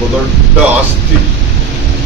ಒಬ್ಬ ದೊಡ್ಡ ಆಸ್ತಿ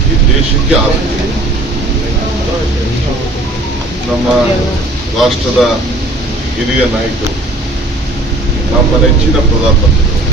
ಈ ದೇಶಕ್ಕೆ ಆಸ್ತಿ ನಮ್ಮ ರಾಷ್ಟ್ರದ ಹಿರಿಯ ನಾಯಕರು ನಮ್ಮ ನೆಚ್ಚಿನ ಪ್ರಧಾನಮಂತ್ರಿಗಳು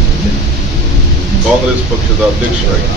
ಕಾಂಗ್ರೆಸ್ ಪಕ್ಷದ ಅಧ್ಯಕ್ಷರಾಗಿ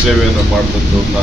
ಸೇವೆಯನ್ನು ಮಾಡಿದಂಥವ್ರನ್ನ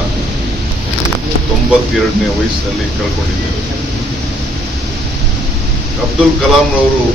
ತೊಂಬತ್ತೆರಡನೇ ವಯಸ್ಸಿನಲ್ಲಿ ಕಳ್ಕೊಂಡಿದ್ದೇವೆ ಅಬ್ದುಲ್ ಕಲಾಂರವರು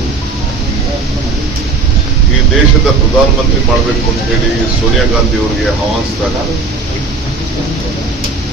ಈ ದೇಶದ ಪ್ರಧಾನಮಂತ್ರಿ ಮಾಡಬೇಕು ಅಂತ ಹೇಳಿ ಸೋನಿಯಾ ಗಾಂಧಿ ಅವರಿಗೆ ಆಹ್ವಾನಿಸಿದಾಗ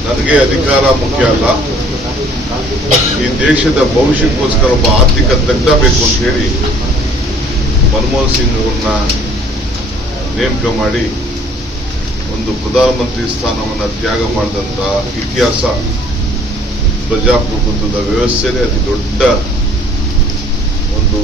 ನನಗೆ ಅಧಿಕಾರ ಮುಖ್ಯ ಅಲ್ಲ. ಈ ದೇಶದ ಭವಿಷ್ಯಕ್ಕೋಸ್ಕರ ಒಬ್ಬ ಆರ್ಥಿಕ ತಜ್ಞ ಬೇಕು ಅಂತ ಹೇಳಿ ಮನಮೋಹನ್ ಸಿಂಗ್ ಅವ್ರನ್ನ ನೇಮಕ ಮಾಡಿ ಒಂದು ಪ್ರಧಾನಮಂತ್ರಿ ಸ್ಥಾನವನ್ನ ತ್ಯಾಗ ಮಾಡಿದಂತ ಇತಿಹಾಸ ಪ್ರಜಾಪ್ರಭುತ್ವದ ವ್ಯವಸ್ಥೆನೇ ಅತಿ ದೊಡ್ಡ ಒಂದು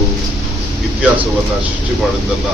ಇತಿಹಾಸವನ್ನ ಸೃಷ್ಟಿ ಮಾಡಿದ್ದನ್ನ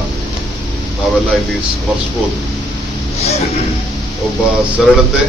ನಾವೆಲ್ಲ ಇಲ್ಲಿ ಸ್ಮರಿಸಬಹುದು ಒಬ್ಬ ಸರಳತೆ,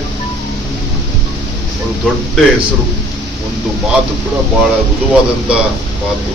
ಒಂದು ದೊಡ್ಡ ಹೆಸರು, ಒಂದು ಮಾತು ಕೂಡ ಬಹಳ ಮೃದುವಾದಂತ ಮಾತು.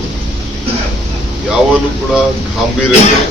ಯಾವಾಗಲೂ ಕೂಡ ಗಾಂಭೀರ್ಯತೆ,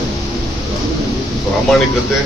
ಪ್ರಾಮಾಣಿಕತೆ,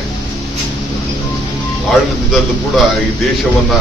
ಆಡಳಿತದಲ್ಲೂ ಕೂಡ ಈ ದೇಶವನ್ನ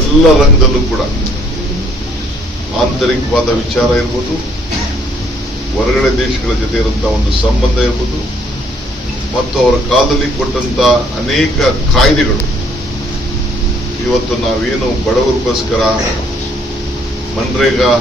ಎಲ್ಲ ರಂಗದಲ್ಲೂ ಕೂಡ ಆಂತರಿಕವಾದ ವಿಚಾರ ಇರ್ಬೋದು. ಹೊರಗಡೆ ದೇಶಗಳ ಜೊತೆ ಇರುವಂತಹ ಒಂದು ಸಂಬಂಧ ಇರ್ಬೋದು, ಮತ್ತು ಅವರ ಕಾಲದಲ್ಲಿ ಕೊಟ್ಟಂತ ಅನೇಕ ಕಾಯ್ದೆಗಳು. ಇವತ್ತು ನಾವೇನು ಬಡವರಿಗೋಸ್ಕರ ಮನ್ರೇಗಾ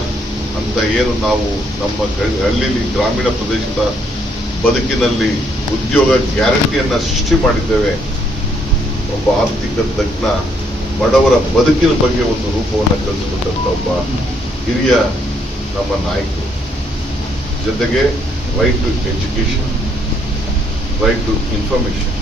ಅಂತ ಏನು ನಾವು ನಮ್ಮ ಹಳ್ಳಿಲಿ ಗ್ರಾಮೀಣ ಪ್ರದೇಶದ ಬದುಕಿನಲ್ಲಿ ಉದ್ಯೋಗ ಗ್ಯಾರಂಟಿಯನ್ನ ಸೃಷ್ಟಿ ಮಾಡಿದ್ದೇವೆ. ಒಬ್ಬ ಆರ್ಥಿಕ ತಜ್ಞ ಬಡವರ ಬದುಕಿನ ಬಗ್ಗೆ ಒಂದು ರೂಪವನ್ನು ಕಲಿಸಿಕೊಟ್ಟಂತ ಒಬ್ಬ ಹಿರಿಯ ನಮ್ಮ ನಾಯಕರು. ಜೊತೆಗೆ right to education right to information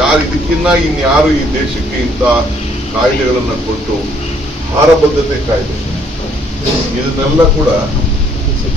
ಯಾರು ಇದಕ್ಕಿನ್ನ ಇನ್ಯಾರು ಈ ದೇಶಕ್ಕೆ ಇಂಥ ಕಾಯಿಲೆಗಳನ್ನು ಕೊಟ್ಟು ಆಹಾರ ಬದ್ಧತೆ ಕಾಯ್ದೆ. ಇದನ್ನೆಲ್ಲ ಕೂಡ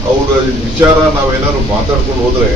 ಅವರ ವಿಚಾರ ನಾವೇನಾದ್ರು ಮಾತಾಡ್ಕೊಂಡು ಹೋದ್ರೆ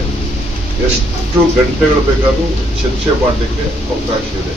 ಎಷ್ಟು ಗಂಟೆಗಳು ಬೇಕಾದ್ರೂ ಚರ್ಚೆ ಮಾಡಲಿಕ್ಕೆ ಅವಕಾಶ ಇದೆ.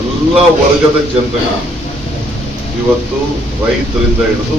ಎಲ್ಲ ವರ್ಗದ ಜನರಿಗೆ ಇವತ್ತು ರೈತರಿಂದ ಹಿಡಿದು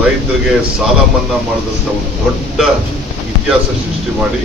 ರೈತರಿಗೆ ಸಾಲ ಮನ್ನಾ ಮಾಡಿದಂತ ಒಂದು ದೊಡ್ಡ ಇತಿಹಾಸ ಸೃಷ್ಟಿ ಮಾಡಿ,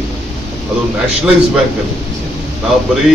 ಅದು ನ್ಯಾಷನಲೈಸ್ ಬ್ಯಾಂಕ್ ಅಲ್ಲಿ. ನಾವು ಬರೀ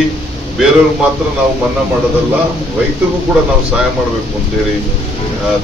ಬೇರೆಯವ್ರಿಗೆ ಮಾತ್ರ ನಾವು ಮನ್ನಾ ಮಾಡೋದಲ್ಲ, ರೈತರಿಗೂ ಕೂಡ ನಾವು ಸಹಾಯ ಮಾಡಬೇಕು ಅಂತೇಳಿ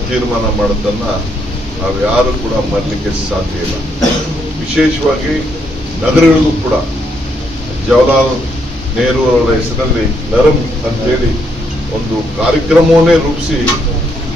ತೀರ್ಮಾನ ಮಾಡೋದನ್ನ ನಾವು ಯಾರು ಕೂಡ ಮಾಡಲಿಕ್ಕೆ ಸಾಧ್ಯ ಇಲ್ಲ. ವಿಶೇಷವಾಗಿ ನಗರಗಳಿಗೂ ಕೂಡ, ಜವಾಹರ್ಲಾಲ್ ನೆಹರು ಅವರ ಹೆಸರಿನಲ್ಲಿ ನರಂ ಅಂತೇಳಿ ಒಂದು ಕಾರ್ಯಕ್ರಮವನ್ನೇ ರೂಪಿಸಿ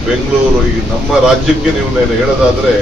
ಬೆಂಗಳೂರು, ಈ ನಮ್ಮ ರಾಜ್ಯಕ್ಕೆ ನೀವು ನಾನು ಹೇಳೋದಾದ್ರೆ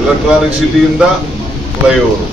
ಎಲೆಕ್ಟ್ರಾನಿಕ್ ಸಿಟಿಯಿಂದ ಫ್ಲೈಓವರ್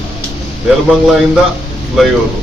ನೆಲಮಂಗ್ಲಿಂದ ಫ್ಲೈಓವರ್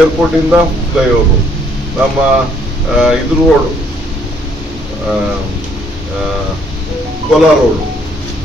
ಏರ್ಪೋರ್ಟ್ ಇಂದ ಫ್ಲೈಓವರ್, ನಮ್ಮ ಇದು ರೋಡ್ ಕೋಲಾರ ರೋಡ್,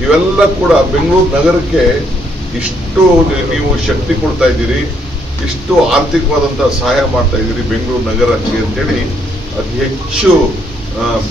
ಇವೆಲ್ಲ ಕೂಡ ಬೆಂಗಳೂರು ನಗರಕ್ಕೆ ಇಷ್ಟು ನೀವು ಶಕ್ತಿ ಕೊಡ್ತಾ ಇದ್ದೀರಿ, ಇಷ್ಟು ಆರ್ಥಿಕವಾದಂತಹ ಸಹಾಯ ಮಾಡ್ತಾ ಇದ್ದೀರಿ ಬೆಂಗಳೂರು ನಗರಕ್ಕೆ ಅಂತೇಳಿ ಅತಿ ಹೆಚ್ಚು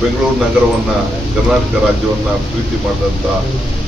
ಬೆಂಗಳೂರು ನಗರವನ್ನ, ಕರ್ನಾಟಕ ರಾಜ್ಯವನ್ನ ಪ್ರೀತಿ ಮಾಡಿದಂತ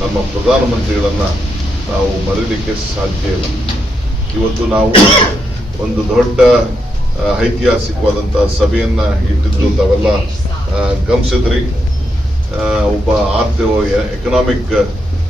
ನಮ್ಮ ಪ್ರಧಾನಮಂತ್ರಿಗಳನ್ನ ನಾವು ಮರೀಲಿಕ್ಕೆ ಸಾಧ್ಯ ಇಲ್ಲ. ಇವತ್ತು ನಾವು ಒಂದು ದೊಡ್ಡ ಐತಿಹಾಸಿಕವಾದಂಥ ಸಭೆಯನ್ನ ಇಟ್ಟಿದ್ದು ತಾವೆಲ್ಲ ಗಮನಿಸಿದ್ರಿ. ಒಬ್ಬ ಆರ್ಥಿಕ ಎಕನಾಮಿಕ್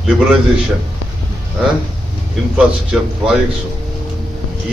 ಲಿಬರಲೈಸೇಷನ್ ಇನ್ಫ್ರಾಸ್ಟ್ರಕ್ಚರ್ ಪ್ರಾಜೆಕ್ಟ್ಸ್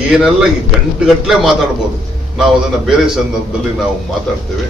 ಏನೆಲ್ಲ ಈ ಗಂಟುಗಟ್ಟಲೆ ಮಾತಾಡ್ಬೋದು, ನಾವು ಅದನ್ನ ಬೇರೆ ಸಂದರ್ಭದಲ್ಲಿ ನಾವು ಮಾತಾಡ್ತೇವೆ.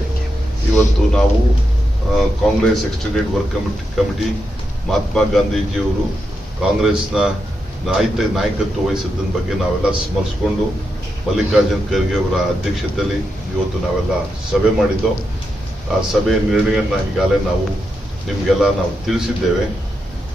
ಇವತ್ತು ನಾವು Congress extended work committee committee Mahatma ಗಾಂಧೀಜಿಯವರು ಕಾಂಗ್ರೆಸ್ನ ನಾಯಕ, ನಾಯಕತ್ವ ವಹಿಸಿದ್ದನ್ನ ಬಗ್ಗೆ ನಾವೆಲ್ಲ ಸ್ಮರಿಸಿಕೊಂಡು ಮಲ್ಲಿಕಾರ್ಜುನ್ ಖರ್ಗೆ ಅವರ ಅಧ್ಯಕ್ಷತೆಯಲ್ಲಿ ಇವತ್ತು ನಾವೆಲ್ಲ ಸಭೆ ಮಾಡಿದ್ದೋ. ಆ ಸಭೆಯ ನಿರ್ಣಯನ ಈಗಾಗಲೇ ನಾವು ನಿಮಗೆಲ್ಲ ನಾವು ತಿಳಿಸಿದ್ದೇವೆ.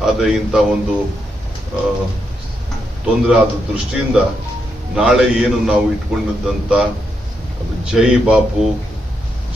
ಆದರೆ ಇಂಥ ಒಂದು ತೊಂದರೆ ಆದ ದೃಷ್ಟಿಯಿಂದ ನಾಳೆ ಏನು ನಾವು ಇಟ್ಕೊಂಡಿದ್ದಂಥ ಜೈ ಬಾಪು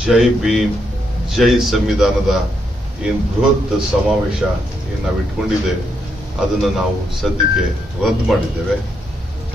ಜೈ ಭೀಮ್, ಜೈ ಸಂವಿಧಾನದ ಏನು ಬೃಹತ್ ಸಮಾವೇಶ ಏನು ನಾವು ಇಟ್ಕೊಂಡಿದ್ದೇವೆ ಅದನ್ನು ನಾವು ಸದ್ಯಕ್ಕೆ ರದ್ದು ಮಾಡಿದ್ದೇವೆ.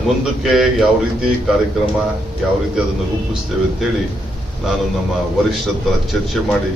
ಮುಂದಕ್ಕೆ ಯಾವ ರೀತಿ ಕಾರ್ಯಕ್ರಮ, ಯಾವ ರೀತಿ ಅದನ್ನು ರೂಪಿಸ್ತೇವೆ ಅಂತೇಳಿ ನಾನು ನಮ್ಮ ವರಿಷ್ಠರ ಚರ್ಚೆ ಮಾಡಿ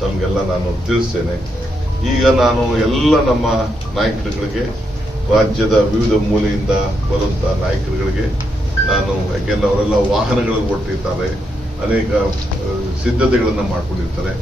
ತಮಗೆಲ್ಲ ನಾನು ತಿಳಿಸ್ತೇನೆ. ಈಗ ನಾನು ಎಲ್ಲ ನಮ್ಮ ನಾಯಕರುಗಳಿಗೆ, ರಾಜ್ಯದ ವಿವಿಧ ಮೂಲೆಯಿಂದ ಬರುವಂತ ನಾಯಕರುಗಳಿಗೆ ನಾನು, ಯಾಕೆಂದ್ರೆ ಅವರೆಲ್ಲ ವಾಹನಗಳಲ್ಲಿ ಹೊರಟಿರ್ತಾರೆ ಅನೇಕ ಸಿದ್ಧತೆಗಳನ್ನು ಮಾಡ್ಕೊಂಡಿರ್ತಾರೆ.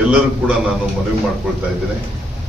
ಎಲ್ಲರೂ ಕೂಡ ನಾನು ಮನವಿ ಮಾಡ್ಕೊಳ್ತಾ ಇದ್ದೇನೆ.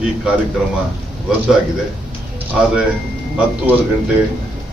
ಈ ಕಾರ್ಯಕ್ರಮ ರದ್ದಾಗಿದೆ ಆದರೆ ಹತ್ತುವರೆ ಗಂಟೆ,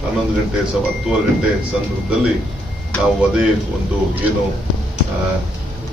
ಹನ್ನೊಂದು ಗಂಟೆ, ಸ, ಹತ್ತುವರೆ ಗಂಟೆ ಸಂದರ್ಭದಲ್ಲಿ ನಾವು ಅದೇ ಒಂದು ಏನು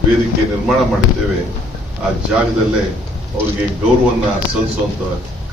ವೇದಿಕೆ ನಿರ್ಮಾಣ ಮಾಡಿದ್ದೇವೆ. ಆ ಜಾಗದಲ್ಲೇ ಅವರಿಗೆ ಗೌರವನ್ನ ಸಲ್ಲಿಸುವಂತ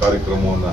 ಕಾರ್ಯಕ್ರಮವನ್ನ.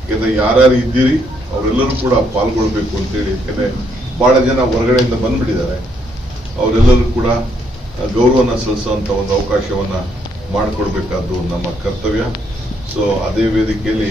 ಯಾಕೆಂದ್ರೆ ಯಾರ್ಯಾರು ಇದ್ದೀರಿ, ಅವರೆಲ್ಲರೂ ಕೂಡ ಪಾಲ್ಗೊಳ್ಬೇಕು ಅಂತೇಳಿ. ಯಾಕೆಂದ್ರೆ ಬಹಳ ಜನ ಹೊರಗಡೆಯಿಂದ ಬಂದ್ಬಿಟ್ಟಿದ್ದಾರೆ. ಅವರೆಲ್ಲರೂ ಕೂಡ ಗೌರವನ ಸಲ್ಲಿಸುವಂತ ಒಂದು ಅವಕಾಶವನ್ನ ಮಾಡಿಕೊಡ್ಬೇಕಾದ್ದು ನಮ್ಮ ಕರ್ತವ್ಯ. ಸೊ ಅದೇ ವೇದಿಕೆಯಲ್ಲಿ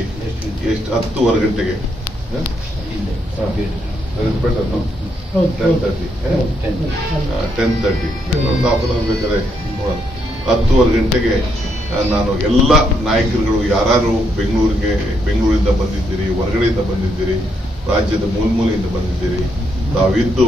ಎಷ್ಟು ಹತ್ತುವರೆ ಗಂಟೆಗೆ? Ten thirty ten thirty half an hour ಬೇಕಾದ್ರೆ. ಹತ್ತುವರೆ ಗಂಟೆಗೆ ನಾನು ಎಲ್ಲ ನಾಯಕರುಗಳು ಯಾರು ಬೆಂಗಳೂರಿಗೆ ಬೆಂಗಳೂರಿಂದ ಬಂದಿದ್ದೀರಿ ಹೊರಗಡೆಯಿಂದ ಬಂದಿದ್ದೀರಿ ರಾಜ್ಯದ ಮೂಲ ಮೂಲೆಯಿಂದ ಬಂದಿದ್ದೀರಿ ತಾವಿದ್ದು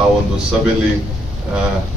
ಆ ಒಂದು ಸಭೆಯಲ್ಲಿ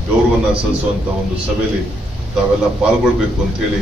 ಗೌರವನ ಸಲ್ಲಿಸುವಂತ ಒಂದು ಸಭೆಯಲ್ಲಿ ತಾವೆಲ್ಲ ಪಾಲ್ಗೊಳ್ಬೇಕು ಹೇಳಿ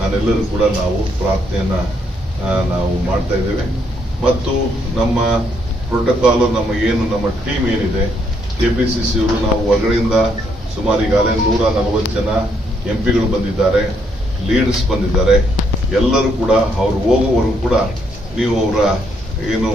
ನಾನೆಲ್ಲರೂ ಕೂಡ ನಾವು ಪ್ರಾರ್ಥನೆಯನ್ನ ನಾವು ಮಾಡ್ತಾ ಇದ್ದೇವೆ. ಮತ್ತು ನಮ್ಮ ಪ್ರೋಟೋಕಾಲ್ ನಮ್ಮ ಏನು, ನಮ್ಮ ಟೀಮ್ ಏನಿದೆ ಕೆಪಿಸಿಸಿ ಅವರು ನಾವು ಹೊರಗಡೆಯಿಂದ ಸುಮಾರು ಈಗಾಗಲೇ ನೂರ ನಲವತ್ತು ಜನ ಎಂಪಿಗಳು ಬಂದಿದ್ದಾರೆ ಲೀಡರ್ಸ್ ಬಂದಿದ್ದಾರೆ. ಎಲ್ಲರೂ ಕೂಡ ಅವ್ರು ಹೋಗುವವರೆಗೂ ಕೂಡ ನೀವು ಅವರ ಏನು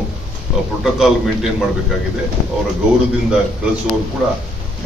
ಪ್ರೋಟೋಕಾಲ್ ಮೇಂಟೈನ್ ಮಾಡಬೇಕಾಗಿದೆ. ಅವರ ಗೌರವದಿಂದ ಕಳಿಸುವವರು ಕೂಡ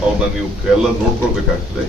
ಅವ್ರನ್ನ ನೀವು ಎಲ್ಲ ನೋಡ್ಕೊಳ್ಬೇಕಾಗ್ತದೆ.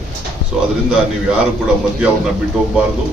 ಸೊ ಅದರಿಂದ ನೀವು ಯಾರು ಕೂಡ ಮಧ್ಯ ಅವ್ರನ್ನ ಬಿಟ್ಟು ಹೋಗಬಾರ್ದು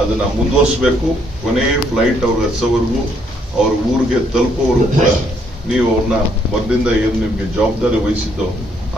ಅದನ್ನ ಮುಂದುವರಿಸಬೇಕು. ಕೊನೆ ಫ್ಲೈಟ್ ಅವ್ರ ಹಚ್ಚೋವರೆಗೂ ಅವ್ರ ಊರಿಗೆ ತಲುಪೋವರೆಗೂ ಕೂಡ ನೀವು ಅವ್ರನ್ನ ಮೊದಲಿಂದ ಏನು ನಿಮಗೆ ಜವಾಬ್ದಾರಿ ವಹಿಸಿದ್ದು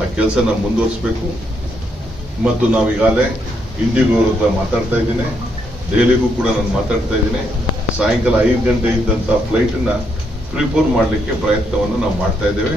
ಆ ಕೆಲಸನ ಮುಂದುವರಿಸಬೇಕು. ಮತ್ತು ನಾವು ಈಗಾಗಲೇ ಇಂಡಿಗೋ ಹತ್ರ ಮಾತಾಡ್ತಾ ಇದ್ದೀನಿ. ದೆಹಲಿಗೂ ಕೂಡ ನಾನು ಮಾತಾಡ್ತಾ ಇದ್ದೀನಿ. ಸಾಯಂಕಾಲ ಐದು ಗಂಟೆ ಇದ್ದಂತ ಫ್ಲೈಟ್ನ ಪ್ರಿಪೋನ್ ಮಾಡಲಿಕ್ಕೆ ಪ್ರಯತ್ನವನ್ನು ನಾವು ಮಾಡ್ತಾ ಇದ್ದೇವೆ.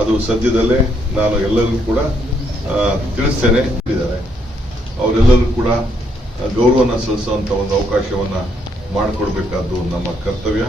ಅದು ಸದ್ಯದಲ್ಲೇ ನಾನು ಎಲ್ಲರಿಗೂ ಕೂಡ ತಿಳಿಸ್ತೇನೆ ಇದ್ದಾರೆ ಅವರೆಲ್ಲರೂ ಕೂಡ ಗೌರವನ ಸಲ್ಲಿಸುವಂತ ಒಂದು ಅವಕಾಶವನ್ನ ಮಾಡಿಕೊಡ್ಬೇಕಾದ್ದು ನಮ್ಮ ಕರ್ತವ್ಯ.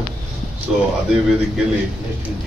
ಸೊ ಅದೇ ವೇದಿಕೆಯಲ್ಲಿ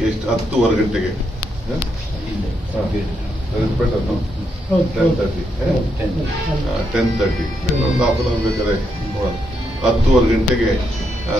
ಎಷ್ಟು ಹತ್ತುವರೆ ಗಂಟೆಗೆ ಟೆನ್ ತರ್ಟಿ ಟೆನ್ ತರ್ಟಿ ಬೇಕಾದ್ರೆ. ಹತ್ತುವರೆ ಗಂಟೆಗೆ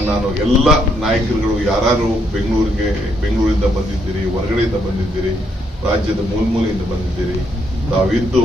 ನಾನು ಎಲ್ಲ ನಾಯಕರುಗಳು ಯಾರು ಬೆಂಗಳೂರಿಗೆ, ಬೆಂಗಳೂರಿಂದ ಬಂದಿದ್ದೀರಿ, ಹೊರಗಡೆಯಿಂದ ಬಂದಿದ್ದೀರಿ, ರಾಜ್ಯದ ಮೂಲ ಮೂಲೆಯಿಂದ ಬಂದಿದ್ದೀರಿ, ತಾವಿದ್ದು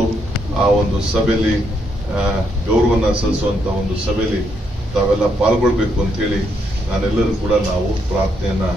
ಆ ಒಂದು ಸಭೆಯಲ್ಲಿ ಗೌರವನ ಸಲ್ಲಿಸುವಂತ ಒಂದು ಸಭೆಯಲ್ಲಿ ತಾವೆಲ್ಲ ಪಾಲ್ಗೊಳ್ಬೇಕು ಅಂತ ಹೇಳಿ ನಾನೆಲ್ಲರೂ ಕೂಡ ನಾವು ಪ್ರಾರ್ಥನೆಯನ್ನ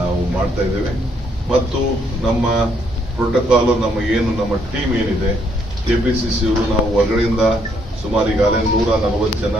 ನಾವು ಮಾಡ್ತಾ ಇದ್ದೇವೆ. ಮತ್ತು ನಮ್ಮ ಪ್ರೋಟೋಕಾಲು ನಮ್ಮ ಏನು, ನಮ್ಮ ಟೀಮ್ ಏನಿದೆ ಕೆಪಿಸಿಸಿ ಅವರು ನಾವು ಹೊರಗಡೆಯಿಂದ ಸುಮಾರು ಈಗಾಗಲೇ ನೂರ ನಲವತ್ತು ಜನ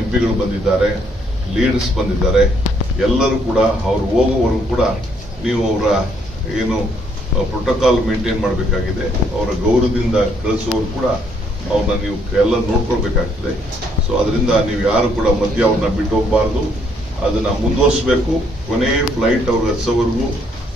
ಎಂಪಿಗಳು ಬಂದಿದ್ದಾರೆ. ಲೀಡರ್ಸ್ ಬಂದಿದ್ದಾರೆ. ಎಲ್ಲರೂ ಕೂಡ ಅವ್ರು ಹೋಗುವವರೆಗೂ ಕೂಡ ನೀವು ಅವರ ಏನು ಪ್ರೋಟೋಕಾಲ್ ಮೇಂಟೈನ್ ಮಾಡಬೇಕಾಗಿದೆ. ಅವರ ಗೌರವದಿಂದ ಕಳಿಸುವವರು ಕೂಡ ಅವ್ರನ್ನ ನೀವು ಎಲ್ಲ ನೋಡ್ಕೊಳ್ಬೇಕಾಗ್ತದೆ. ಸೊ ಅದರಿಂದ ನೀವು ಯಾರು ಕೂಡ ಮಧ್ಯ ಅವ್ರನ್ನ ಬಿಟ್ಟು ಹೋಗಬಾರ್ದು ಅದನ್ನ ಮುಂದುವರಿಸಬೇಕು. ಕೊನೆಯ ಫ್ಲೈಟ್ ಅವ್ರ ಹಚ್ಚೋವರೆಗೂ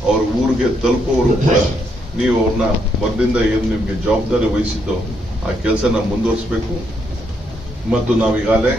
ಅವ್ರ ಊರಿಗೆ ತಲುಪೋವರೆಗೂ ಕೂಡ ನೀವು ಅವ್ರನ್ನ ಮೊದಲಿಂದ ಏನು ನಿಮಗೆ ಜವಾಬ್ದಾರಿ ವಹಿಸಿದ್ದೋ ಆ ಕೆಲಸನ ಮುಂದುವರಿಸಬೇಕು. ಮತ್ತು ನಾವು ಈಗಾಗಲೇ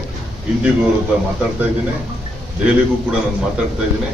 ಇಂಡಿಗೋ ಹತ್ರ ಮಾತಾಡ್ತಾ ಇದ್ದೀನಿ. ದೆಹಲಿಗೂ ಕೂಡ ನಾನು ಮಾತಾಡ್ತಾ ಇದ್ದೀನಿ.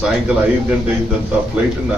ಸಾಯಂಕಾಲ ಐದು ಗಂಟೆ ಇದ್ದಂತ ಫ್ಲೈಟ್ನ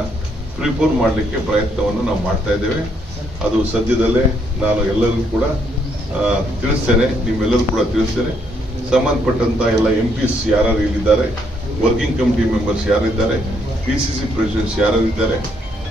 ಪ್ರಿಪೋರ್ ಮಾಡಲಿಕ್ಕೆ ಪ್ರಯತ್ನವನ್ನು ನಾವು ಮಾಡ್ತಾ ಇದ್ದೇವೆ. ಅದು ಸದ್ಯದಲ್ಲೇ ನಾನು ಎಲ್ಲರಿಗೂ ಕೂಡ ತಿಳಿಸ್ತೇನೆ ನಿಮ್ಮೆಲ್ಲರೂ ಕೂಡ ತಿಳಿಸ್ತೇನೆ. ಸಂಬಂಧಪಟ್ಟಂತ ಎಲ್ಲ ಎಂ ಪಿಸ್ ಯಾರು ಇಲ್ಲಿದ್ದಾರೆ, ವರ್ಕಿಂಗ್ ಕಮಿಟಿ ಮೆಂಬರ್ಸ್ ಯಾರಿದ್ದಾರೆ ಪಿಸಿಸಿ ಪ್ರೆಸಿಡೆಂಟ್ಸ್ ಯಾರಿದ್ದಾರೆ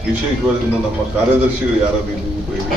ವಿಶೇಷವಾಗಿ ನಮ್ಮ ಕಾರ್ಯದರ್ಶಿಗಳು ಯಾರು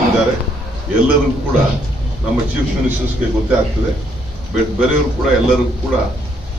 ಇದ್ದಾರೆ ಎಲ್ಲರೂ ಕೂಡ ನಮ್ಮ ಚೀಫ್ ಮಿನಿಸ್ಟರ್ಸ್ಗೆ ಗೊತ್ತೇ ಆಗ್ತದೆ. ಬೇರೆಯವರು ಕೂಡ, ಎಲ್ಲರೂ ಕೂಡ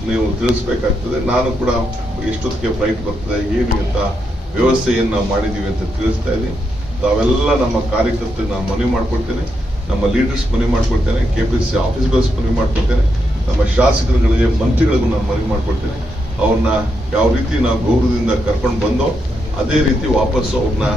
ನೀವು ತಿಳಿಸ್ಬೇಕಾಗ್ತದೆ. ನಾನು ಕೂಡ ಎಷ್ಟೊತ್ತಿಗೆ ಫ್ಲೈಟ್ ಬರ್ತದೆ, ಏನು ಅಂತ ವ್ಯವಸ್ಥೆಯನ್ನು ಮಾಡಿದ್ದೀವಿ ಅಂತ ತಿಳಿಸ್ತಾ ಇದ್ದೀನಿ. ತಾವೆಲ್ಲ ನಮ್ಮ ಕಾರ್ಯಕರ್ತರಿಗೆ ನಾನು ಮನವಿ ಮಾಡ್ಕೊಡ್ತೇನೆ ನಮ್ಮ ಲೀಡರ್ಸ್ ಮನವಿ ಮಾಡ್ಕೊಳ್ತೇನೆ. ಆಫೀಸ್ ಆಫೀಸರ್ಸ್ ಮನವಿ ಮಾಡ್ಕೊಳ್ತೇನೆ. ನಮ್ಮ ಶಾಸಕರುಗಳಿಗೆ, ಮಂತ್ರಿಗಳಿಗೂ ನಾನು ಮನವಿ ಮಾಡ್ಕೊಡ್ತೇನೆ ಅವ್ರನ್ನ ಯಾವ ರೀತಿ ನಾವು ಗೌರವದಿಂದ ಕರ್ಕೊಂಡು ಬಂದೋ, ಅದೇ ರೀತಿ ವಾಪಸ್ಸು ಅವ್ರನ್ನ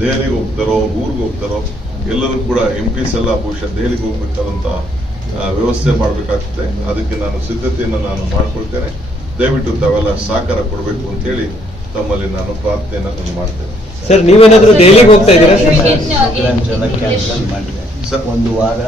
ದೆಹಲಿಗೆ ಹೋಗ್ತಾರೋ, ಊರಿಗೆ ಹೋಗ್ತಾರೋ, ಎಲ್ಲರೂ ಕೂಡ ಎಂ ಪಿಸ್ ಎಲ್ಲ ಬಹುಶಃ ದೆಹಲಿಗೆ ಹೋಗ್ಬೇಕಾದಂತ ವ್ಯವಸ್ಥೆ ಮಾಡಬೇಕಾಗ್ತದೆ ಅದಕ್ಕೆ ನಾನು ಸಿದ್ಧತೆಯನ್ನು ನಾನು ಮಾಡ್ಕೊಳ್ತೇನೆ ದಯವಿಟ್ಟು ತಾವೆಲ್ಲ ಸಹಕಾರ ಕೊಡಬೇಕು ಅಂತ ಹೇಳಿ ತಮ್ಮಲ್ಲಿ ನಾನು ಪ್ರಾರ್ಥನೆಯನ್ನು ನಾನು ಮಾಡ್ತೇನೆ ಸರ್ ನೀವೇನಾದರೂ ದೆಹಲಿಗೆ ಹೋಗ್ತಾ ಇದ್ದೀರಾ ಸರ್. ಒಂದು ವಾರ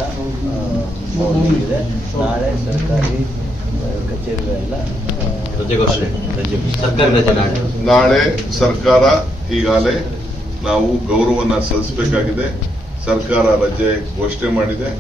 ಇದೆ ನಾಳೆ ಸರ್ಕಾರಿ ಕಚೇರಿಗಳೆಲ್ಲ ಆ, ರಜೆ ಘೋಷಣೆ. ರಜೆ ನಾಳೆ. ನಾಳೆ ಸರ್ಕಾರ ಈಗಾಗಲೇ ನಾವು ಗೌರವನ ಸಲ್ಲಿಸಬೇಕಾಗಿದೆ ಸರ್ಕಾರ ರಜೆ ಘೋಷಣೆ ಮಾಡಿದೆ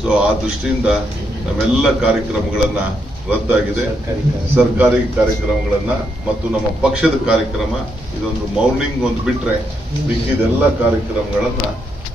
ಸೊ ಆ ದೃಷ್ಟಿಯಿಂದ ನಮ್ಮೆಲ್ಲ ಕಾರ್ಯಕ್ರಮಗಳನ್ನ ರದ್ದಾಗಿದೆ. ಸರ್ಕಾರಿ ಕಾರ್ಯಕ್ರಮ. ಸರ್ಕಾರಿ ಕಾರ್ಯಕ್ರಮಗಳನ್ನ ಮತ್ತು ನಮ್ಮ ಪಕ್ಷದ ಕಾರ್ಯಕ್ರಮ, ಇದೊಂದು ಮೌರ್ನಿಂಗ್ ಒಂದು ಬಿಟ್ರೆ ಮಿಕ್ಕಿದೆಲ್ಲ ಕಾರ್ಯಕ್ರಮಗಳನ್ನ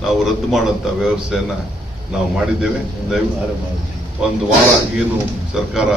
ನಾವು ರದ್ದು ಮಾಡುವಂತ ವ್ಯವಸ್ಥೆಯನ್ನ ನಾವು ಮಾಡಿದ್ದೇವೆ. ಒಂದು ವಾರ ಏನು ಸರ್ಕಾರ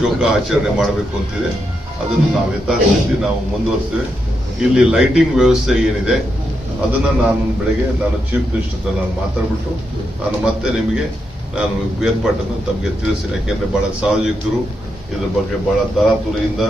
ಶೋಕ ಆಚರಣೆ ಮಾಡಬೇಕು ಅಂತಿದೆ. ಅದನ್ನು ನಾವು ಯಥಾಸ್ಥಿತಿ ನಾವು ಮುಂದುವರಿಸ್ತೇವೆ ಇಲ್ಲಿ ಲೈಟಿಂಗ್ ವ್ಯವಸ್ಥೆ ಏನಿದೆ ಅದನ್ನ ನಾನು ಬೆಳಗ್ಗೆ ನಾನು ಚೀಫ್ ಮಿನಿಸ್ಟರ್ ಹತ್ರ ನಾನು ಮಾತಾಡ್ಬಿಟ್ಟು ನಾನು ಮತ್ತೆ ನಿಮಗೆ ನಾನು ಏರ್ಪಾಟನ್ನು ತಮಗೆ ತಿಳಿಸ್ತೀನಿ. ಯಾಕೆಂದ್ರೆ ಬಹಳ ಸಾರ್ವಜನಿಕರು ಇದ್ರ ಬಗ್ಗೆ ಬಹಳ ತರಾತುರಿಯಿಂದ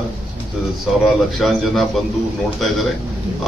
ಸಾವಿರ ಲಕ್ಷಾನ್ ಜನ ಬಂದು ನೋಡ್ತಾ ಇದ್ದಾರೆ.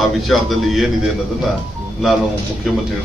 ಆ ವಿಚಾರದಲ್ಲಿ ಏನಿದೆ ಅನ್ನೋದನ್ನ ನಾನು ಮುಖ್ಯಮಂತ್ರಿ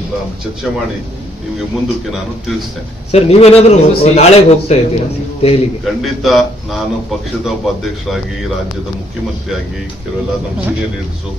ಚರ್ಚೆ ಮಾಡಿ ನಿಮಗೆ ಮುಂದಕ್ಕೆ ನಾನು ತಿಳಿಸ್ತೇನೆ. ಸರ್ ನೀವೇನಾದ್ರೂ ನಾಳೆ ಹೋಗ್ತಾ ಇದ್ದೀರಾ ದೆಹಲಿಗೆ? ಖಂಡಿತ ನಾನು ಪಕ್ಷದ ಉಪಾಧ್ಯಕ್ಷರಾಗಿ ರಾಜ್ಯದ ಮುಖ್ಯಮಂತ್ರಿಯಾಗಿ ಕೆಲವೆಲ್ಲ ನಮ್ಮ ಸೀನಿಯರ್ ಲೀಡರ್ಸು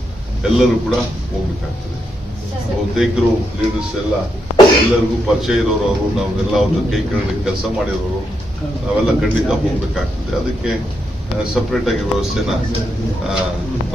ಎಲ್ಲರೂ ಕೂಡ ಹೋಗ್ಬೇಕಾಗ್ತದೆ. ಬಹುತೇಕರು ಲೀಡರ್ಸ್ ಎಲ್ಲ ಎಲ್ಲರಿಗೂ ಪರಿಚಯ ಇರೋರು ಅವರು ನಾವೆಲ್ಲ ಅವ್ರ ಕೈ ಕೆಳಗಡೆ ಕೆಲಸ ಮಾಡಿರೋರು ನಾವೆಲ್ಲ ಖಂಡಿತ ಹೋಗ್ಬೇಕಾಗ್ತದೆ. ಅದಕ್ಕೆ ಸಪ್ರೇಟ್ ಆಗಿ ವ್ಯವಸ್ಥೆನ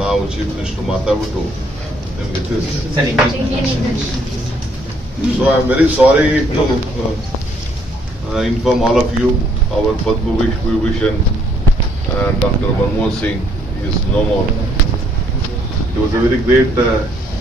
ನಾವು ಚೀಫ್ ಮಿನಿಸ್ಟರ್ ಮಾತಾಡ್ಬಿಟ್ಟು ನಿಮಗೆ ತಿಳಿಸ್ತೇವೆ. So I am very sorry to inform all of you our our Vibhushan doctor Manmohan Singh is no more it was a very was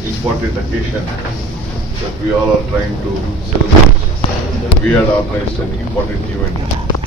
important occasion that we all are trying to celebrate. We had organized an important event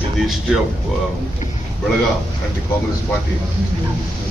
in the history of uh, and the Congress party.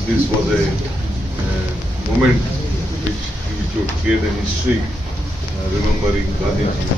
This was a uh, moment which which would create an history uh, remembering Gandhiji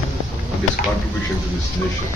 and his contribution to this nation.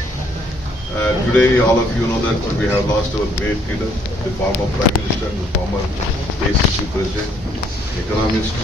Uh, Today, all of you know that we have lost our great leader, the former Prime Minister, and the former ACC President, economist,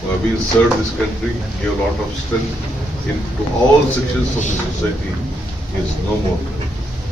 who have been served this country, gave a lot of strength into all sections of the society, is no more.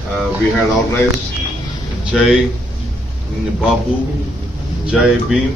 Uh, We had organized Jai Bapu, Jai Bhim,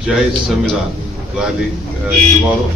Jai Samvidan rally uh, tomorrow.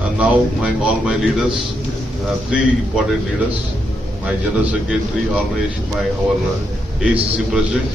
And now my, all my leaders, uh, three important leaders, my general secretary, organization, my, our uh, ACC president,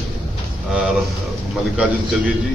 uh, Mallikarjun Kharge ji,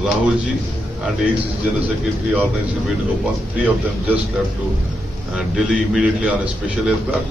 Rahul ji, and ACC general secretary, organization Venugopal. Three of them just left to uh, Delhi immediately on a special aircraft.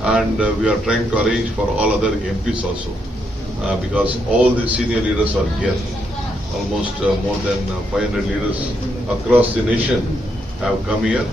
And uh, we are trying to arrange for all other MPs also, uh, because all the senior leaders are here almost uh, more than uh, 500 leaders across the nation have come here.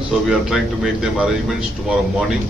So we are trying to make them arrangements tomorrow morning.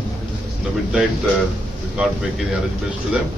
In the midnight, uh, we can't make any arrangements to them.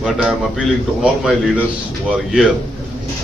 But I am appealing to all my leaders who are here,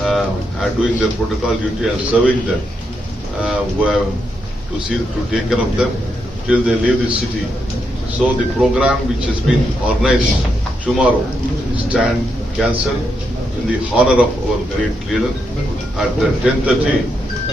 Uh, are doing their protocol duty and serving them, uh, to see, to take care of them till they leave the city. So the program which has been organized tomorrow stand cancelled in the honor of our great leader. At ten thirty,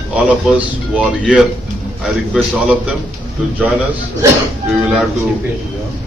all of us who are here, I request all of them to join us. We will have to,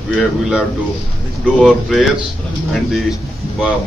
we will have to do our prayers and the ma-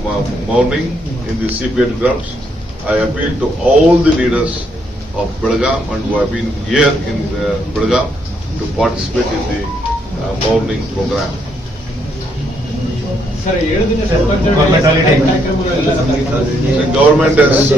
morning in the CPN grounds. I appeal to all the leaders of Belgaum and who have been here in uh, to participate in the uh, morning program. The government has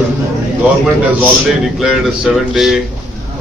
government has already declared a seven-day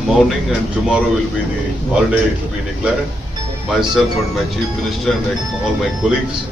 morning, and tomorrow will be the holiday to be declared. Myself and my chief minister and all my colleagues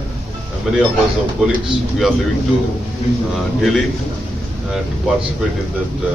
many of us, our colleagues, we are leaving to uh, Delhi uh, to participate in that uh,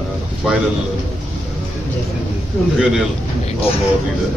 uh, final uh, funeral of our leader.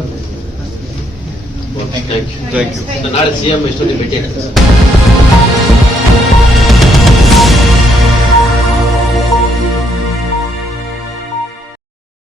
Thank you. Thank you. Thank you. So now it's here, Mr.